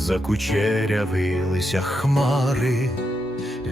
закучерявилися хмари,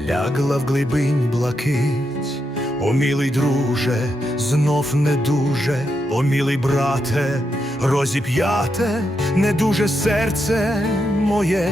лягла в глибинь блакить. О, милий друже, знов не дуже, о, милий брате, розіп'яте, не дуже серце моє,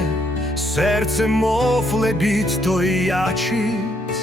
серце, мов лебідь тоячить,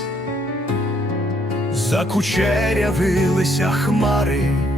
закучерявилися хмари.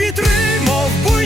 вітри, мов буйні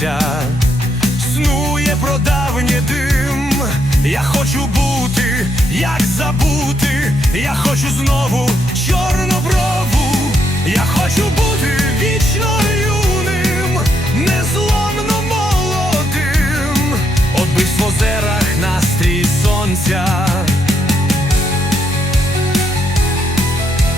сонця, снує про давнє дим. Я хочу бути, як забути, я хочу знову чорноброву, я хочу бути вічно юним, незломно молодим. Отбивсь в озерах настрій сонця.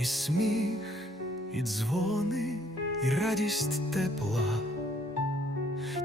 І сміх, і дзвони, і радість тепла,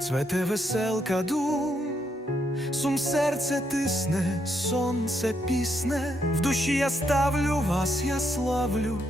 цвете веселка дум, сум серце тисне, сонце пісне, в душі я ставлю вас, я славлю,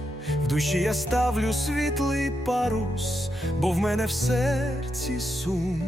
в душі я ставлю світлий парус, бо в мене в серці сум.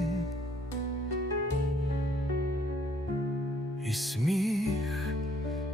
І сміх,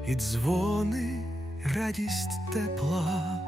і дзвони, радість тепла.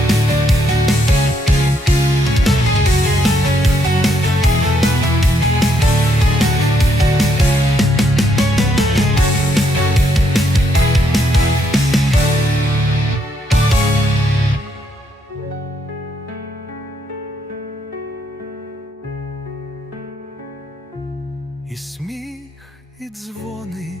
І сміх, і дзвони,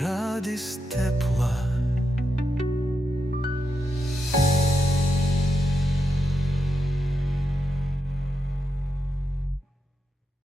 радість тепла.